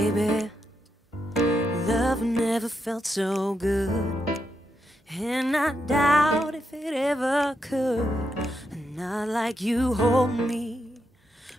Baby, love never felt so good. And I doubt if it ever could. Not like you hold me,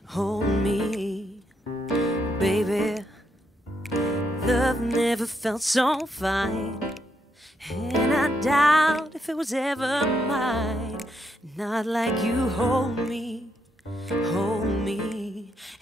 hold me. Baby, love never felt so fine. And I doubt if it was ever mine. Not like you hold me, hold me.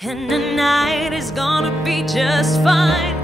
And the night is gonna be just fine.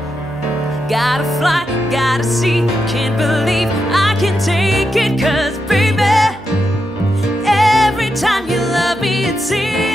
Gotta fly, gotta see, can't believe I can take it. Cause baby, every time you love me, it's in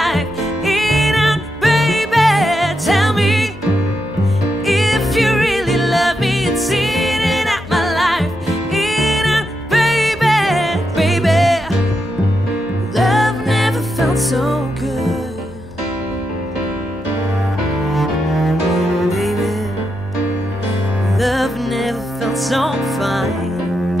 so fine.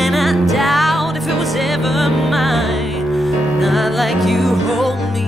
And I doubt if it was ever mine. Not like you hold me,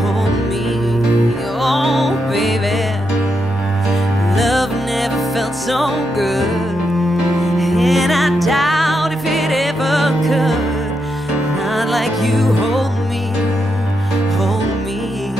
hold me. Oh, baby. Love never felt so good. And I doubt if it ever could. Not like you hold me, hold me.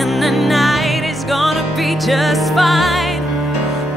And the night is gonna be just fine.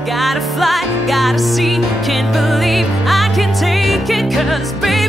Gotta fly, gotta see, can't believe I can take it. Cause, baby,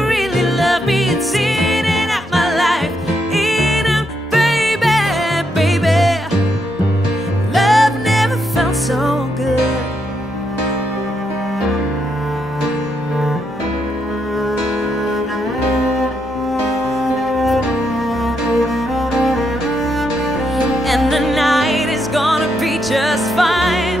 just fine.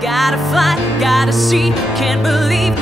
Gotta fly, gotta see, can't believe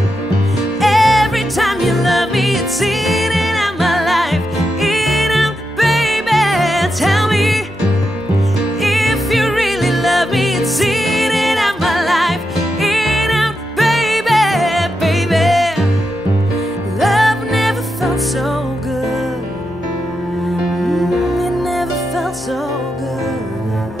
so good.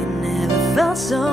It never felt so